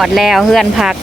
อดแล้วเฮือนพัก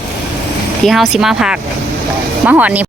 ที่เฮาสิมาพัก มาหอดนี่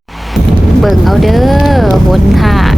เบิ่งเอาเด้อหนทาง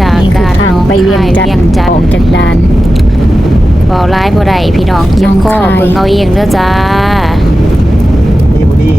จากนี่คือด่านทางไปเวียงจันทเวียงร์จันอทอกร์จากด่านเบาร้ายบ่ได้พี่น้องเจ้าก็น้องคายเบิ่งเอาเองเด้อจ้านี่บอดี้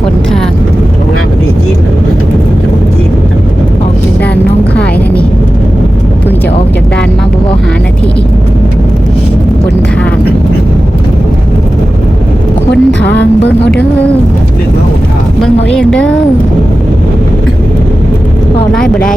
หนทาง โรงงานบอดี้จีนจะบอดี้จีน ออกจากด่านน้องคายนะนี่เพิ่งจะออกจากด่านมาบ่หานาทีหนทางคนทาง เบิ่งเอาเด้อเรื่องเล่าทางเบิ่งเอาเองเด้อเว้าไล่บ่ได้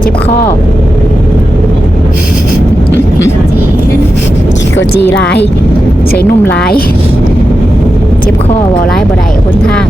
เจ็บคอขี้กจีหลายใส่นุ่มหลายเจ็บคอเว้าไล่บ่ได้คนทาง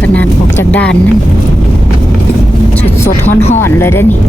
ขนาดออกจากด่านนั่นสดสดๆฮ้อนๆเลยเด้อนี่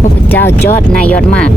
พระพุทธ เจ้าจอดนายยอดมาก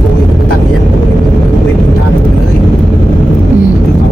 โอ้ยตัดเนี้ยเว้นทางเลยอืมคือเขา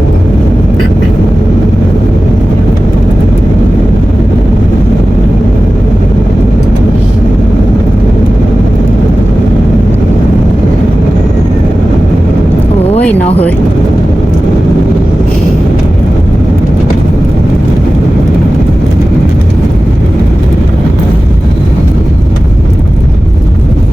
โอ้ยเนาะเฮ้ย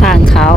ทางเขา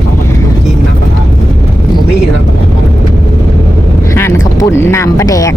เขามาทำลูกจีนน้ำปลาร้าโมมี่น้ำปลาร้า ห่านข้าวปุ่นน้ำปลาแดก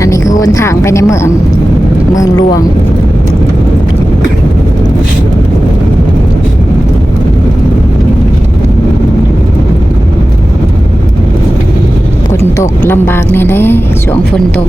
อันนี้คือวนทางไปในเมือง เมืองหลวง ฝนตกลำบากเนี่ยแหละช่วงฝนตก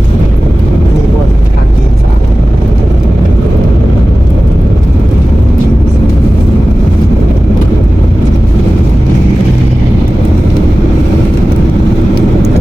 ทางจีนสาม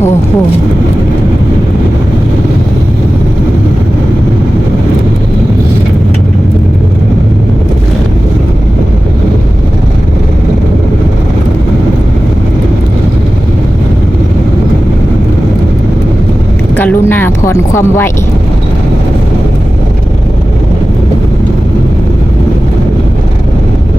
โอ้โห ก รุณาผ่อนความไหว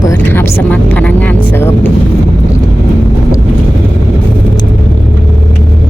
เปิดรับสมัครพนักงานเสิร์ฟ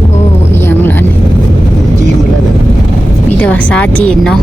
โอ้อหยังล่ะนี่จีนหมดแล้วเนี่ยมีแต่ภาษาจีนเนาะ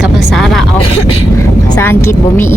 กับภาษาลาวภา ษาอังกฤษบ่มี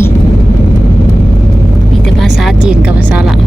มีแต่ภาษาจีนกับภาษาลา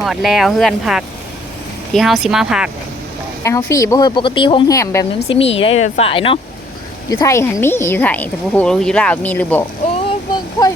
หอดแล้วเฮือนพัก ที่เฮาสิมาพักแต่เฮาฟรีบ่เคยปกติโรงแรมแบบนี้มันสิมีได้ฝ่ายเนาะอยู่ไทยหันมีอยู่ไทยแต่บ่ฮู้อยู่ลาวมีหรือบ่โอ้เบิ่งค่อย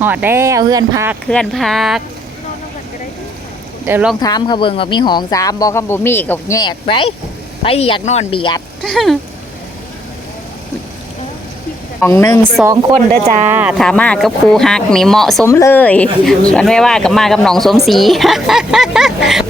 หอดแล้วเฮือนพักเฮือนพักนอนนำกันก็ได้เดี๋ยวลองถามเขาเบิ่งว่ามีห้องสามบ่คำบ่มีก็แยกไปไปอยากนอนเบียดห้องหนึ่งสองคนเด้อจ้าถามากับครูฮักนี่เหมาะสมเลยกันไม่ว่ากับมากับน้องสมศรี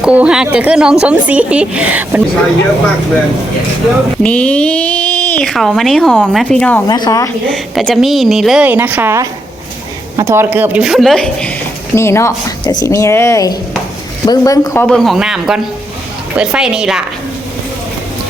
ครูฮักก็คือน้องสมศรีมันใช้เยอะมากเลยนี่ เขามาในห้องนะพี่น้องนะคะ ก็จะมีนี่เลยนะคะ มาถอดเกือบอยู่พุ่นเลย นี่เนาะจะสิมีเลย เบิ้งเบิ้งขอเบิ้งห้องน้ำก่อน เปิดไฟนี่ล่ะ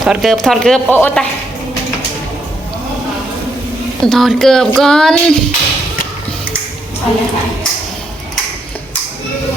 ถอดเกือบถอดเกือบโอ้โอ้ตายถอดเกือบก่อน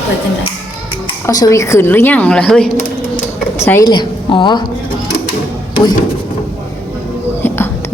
เปิดจังไดเอาสวิขึ้นหรือยังล่ะเฮ้ยใช่เลยอ๋ออุ้ย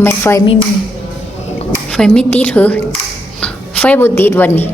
ไมไฟไม่มี ไฟไม่ติดเหรอไฟบ่ติดวันนี้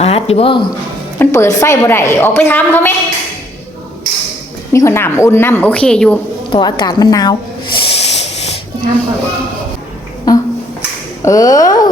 อาร์ตอยู่บ่มันเปิดไฟบ่ได้ออกไปทำเขาไหมมีหัวหนามอุ่นน้ำโอเคอยู่เพราะอากาศมันหนาวเอ้าเออ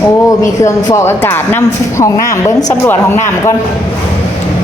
โอ้ มีเครื่องฟอกอากาศน้ำห้องน้ำเบิ้งสำรวจห้องน้ำก่อน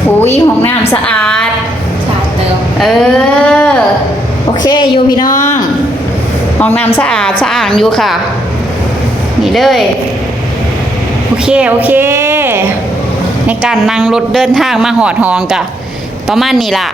อุ้ยห้องน้ำสะอาดชาเติมเออ โอเคอยู่พี่น้องห้องน้ำสะอาดสะอาดอยู่ค่ะ นี่เลย โอเคโอเค ในการนั่งรถเดินทางมาหอดหองกะประมาณนี้ล่ะ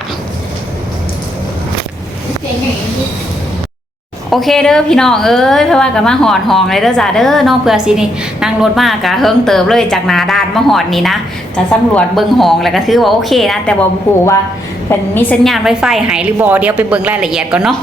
โอเคเด้อพี่น้องเอ้ยเพราะว่ากับมาหอดหองเลยเด้อจ้าเด้อน้องเพื่อสินี่นั่งรถมากะเฮิงเติบเลยจากนาด้านมาหอดนี่นะกะสำรวจเบิ่งหองแล้วก็ถือว่าโอเคนะแต่บ่ฮู้ว่าเป็นมีสัญญาณ Wi-Fi หายหรือบ่เดี๋ยวไปเบิ่งรายละเอียดก่อนเนาะ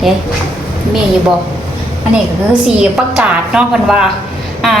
เอ๊ะมีอยู่บ่อันนี้ก็คือสีประกาศนาะเพิ่นว่าอ่า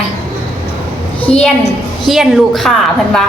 เฮียนเฮียนลูกค้าพิ่นว่า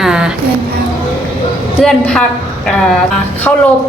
อ่าเตือนพักอ่าเข้าลบ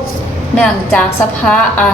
เนื่องจากสภาอ่า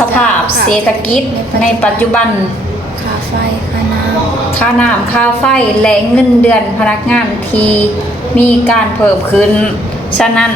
สภาพเศรษฐกิจในปัจจุบันค่าไฟค่าน้ค่าน้ำค่าไฟและเงินเดือนพนักงานทีมีการเพิ่มขึ้น ฉะนั้น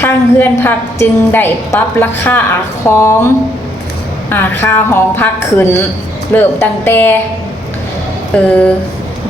ทางเพื่อนพักจึงได้ปรับราคาของอาค่าหองพักขึ้น เริ่มตั้งแต่เออ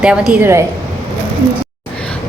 แต่วันที่เท่าไหร่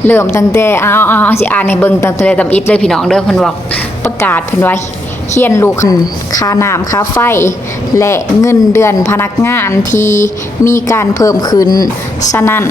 เริ่มตั้งแต่เอาเอาเอาสิอ่านในเบิ่งตั้งแต่ตำอิดเลยพี่น้องเด้อเพิ่นบอกประกาศเพิ่นไว้ เฮียนลูกค่าน้ำค่าไฟ และเงินเดือนพนักงานที่มีการเพิ่มขึ้น ฉะนั้น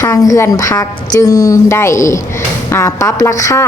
ทางเฮือนพักจึงได้ปรับราคา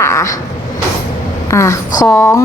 อของ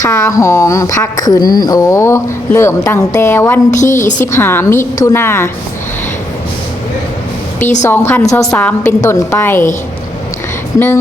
ค่าหองพักขึ้น โอ้เริ่มตั้งแต่วันที่15มิถุนาปี 2023เป็นต้นไปหนึ่ง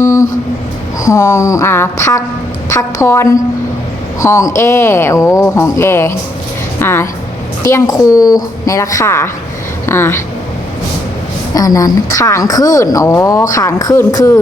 ห้องอ่าพัก พักพรห้องแอร์โอ้ห้องแอร์อ่าเตียงครูในราคาอ่าอันนั้นขางคืนโอ้ขางคืนคือ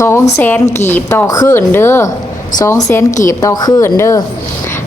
สองแสนกีบต่อคืนเด้อสองแสนกีบต่อคืนเด้อ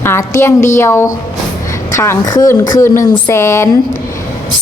อ่าเตียงเดียวขางคืนคือหนึ่งแสน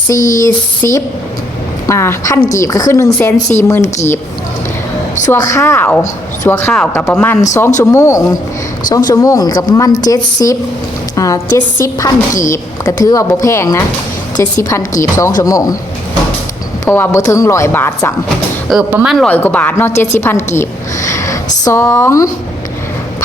สี่สิบอ่าพันกีบก็คือหนึ่งแสนสี่หมื่นกีบสัวข้าว สัวข้าวกับประมาณสองชั่วโมงสองชั่วโมงกับประมาณเจ็ดสิบอ่าเจ็ดสิบพันกีบก็ถือว่าบ่แพงนะเจ็ดสิบพันกีบสองชั่วโมงเพราะว่าบ่ถึงร้อยบาทสั่งเออประมาณร้อยกว่าบาทเนาะเจ็ดสิบพันกีบสอง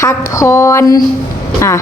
พักพรอะ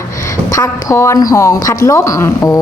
พักพรห้องพัดลมโอ้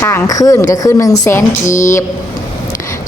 ข้างขึ้นก็คือหนึ่งแสนกีบ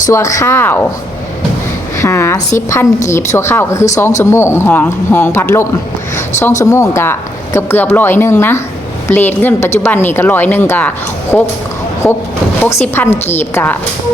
สัวข้าว หาสิบพันกีบชั่วข้าวก็คือสองชั่วโมงห้องห้องพัดลมสองชั่วโมงกะเกือบเกือบร้อยหนึ่งนะเลทเงินปัจจุบันนี่ก็ร้อยหนึ่งกะหกหกหกสิบพันกีบกะ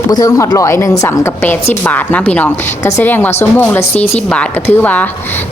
บุเทิงฮอดร้อยหนึ่งสัมกับแปดสิบบาทนะพี่น้อง ก็แสดงว่าชั่วโมงละสี่สิบบาทก็ถือว่า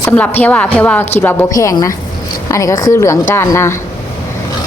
สำหรับแพรว่าแพรว่าคิดว่าบ่แพงนะ อันนี้ก็คือเหลืองการนะ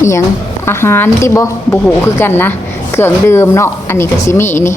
อย่างอาหารที่บ่บ่หูคือกันนะ เครื่องดื่มเนาะอันนี้ก็สิมีนี่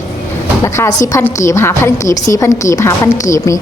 ราคาสิพันกีบหาพันกีบสี่พันกีบหาพันกีบนี่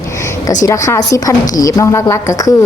ก็สิราคาสิพันกีบเนาะลักๆก็คือ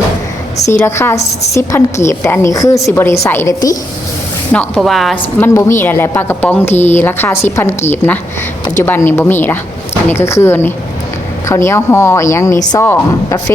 สีราคาสิพันกีบ แต่อันนี้คือสิบริใส่เลยติเนาะเพราะว่ามันบ่มีแล้วแหละปลากระป๋องทีราคาสิพันกีบนะปัจจุบันนี่บ่มีละอันนี้ก็คือนี่ข้าวเหนียวห่ออย่างนี้ซองกาแฟ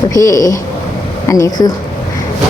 กาแฟอันนี้คือ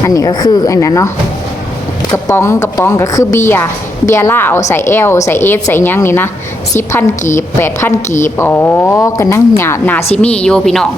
อันนี้ก็คืออันนั้นเนาะ กระป๋องกระป๋องก็คือเบียร์เบียร์เหล้าใส่เอลใส่เอสใส่ยังนี่นะสิพันกีบแปดพันกีบอ๋อกันนั่งหนาหนาซิมี่อยู่พี่น้อง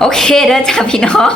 โอเคเด้อจ้าพี่น้อง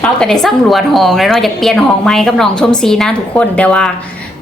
เราก็ได้สำรวจห้องแล้วเนาะอยากเปลี่ยนห้องใหม่กับน้องชมซีนะทุกคนแต่ว่า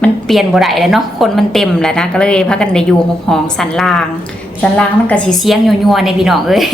มันเปลี่ยนบ่ได้แล้วเนาะคนมันเต็มแล้วนะก็เลยพากันได้อยู่ห้องสันล่างสันล่างมันก็สิเสียงยัวๆในพี่น้องเอ้ย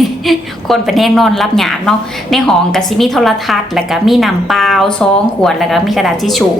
คนเป็นแห้งนอนรับหยากเนาะในห้องก็สิมีโทรทัศน์ แล้วก็มีน้ำเปล่าสองขวดแล้วก็มีกระดาษทิชชู่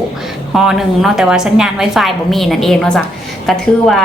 ห่อหนึ่งเนาะแต่ว่าสัญญาณ Wi-Fi บ่มีนั่นเองเนาะจ้ะก็ถือว่า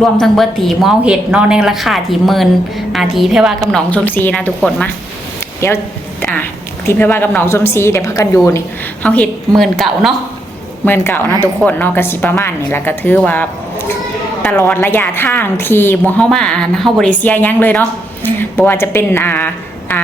รวมทั้งเบิดที่หมอเฮ็ดเนาะในราคาที่หมื่นอาทีเพรว่ากับน้องชมซีนะทุกคนมาเดี๋ยวอะที่เพรว่ากับน้องชมซีเดี๋ยวพักกันอยู่นี่เฮาเฮ็ดหมื่นเก่าเนาะ หมื่นเก่านะทุกคนเนาะก็สิประมาณนี้แล้วก็ถือว่า ตลอดระยะทางที่หมเฮามาเฮาบ่ได้เสียหยังเลยเนาะบ่ว่าจะเป็นอ่าอ่า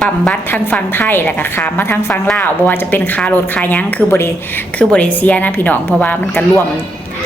ปั๊มบัตรทางฝั่งไทยแล้วก็ขามมาทางฝั่งลาวบ่ว่าจะเป็นค่ารถค่าหยังคือบริคือบริเซียนะพี่น้องเพราะว่ามันก็รวม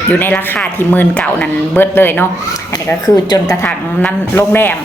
อยู่ในราคาที่หมื่นเก่านั้นเบิดเลยเนาะอันนี้ก็คือจนกระทั่งนั้นโรงแรม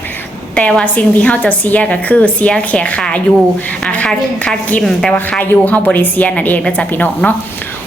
แต่ว่าสิ่งที่เฮาจะเสียก็คือเสียแค่ค่าอยู่อ่าค่าค่ากิน แต่ว่าค่าอยู่เฮาบ่ได้เสียนั่นเองนะจ๊ะพี่น้องเนาะ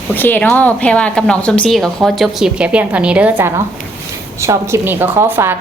โอเคเนาะแพรว่ากับน้องสมศรีก็ขอจบคลิปแค่เพียงเท่านี้เด้อจ้ะเนาะชอบคลิปนี้ก็ขอฝาก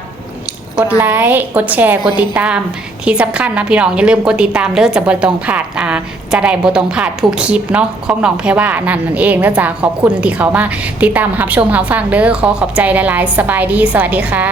กดไลค์ กดแชร์ กดติดตาม ที่สำคัญนะพี่น้องอย่าลืมกดติดตามเด้อจะบ่ต้องพลาดอ่าจะได้บ่ต้องพลาดทุกคลิปเนาะของน้องแพรว่านั่นนั่นเองแล้วจ้ะขอบคุณที่เขามาติดตามรับชมรับฟังเด้อขอขอบใจหลายๆ สบายดีสวัสดีค่ะ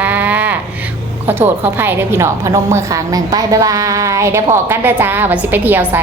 ขอโทษขออภัยเด้อพี่น้องพนมมือข้างหนึ่งไปบ๊ายบายเดี๋ยวพอกันเด้อจ้าวันสิไปเที่ยวไส